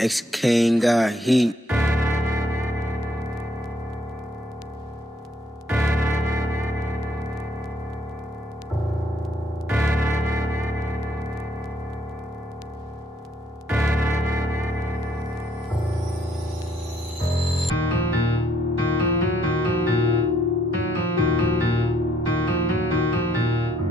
X King got uh, heat.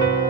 Bye.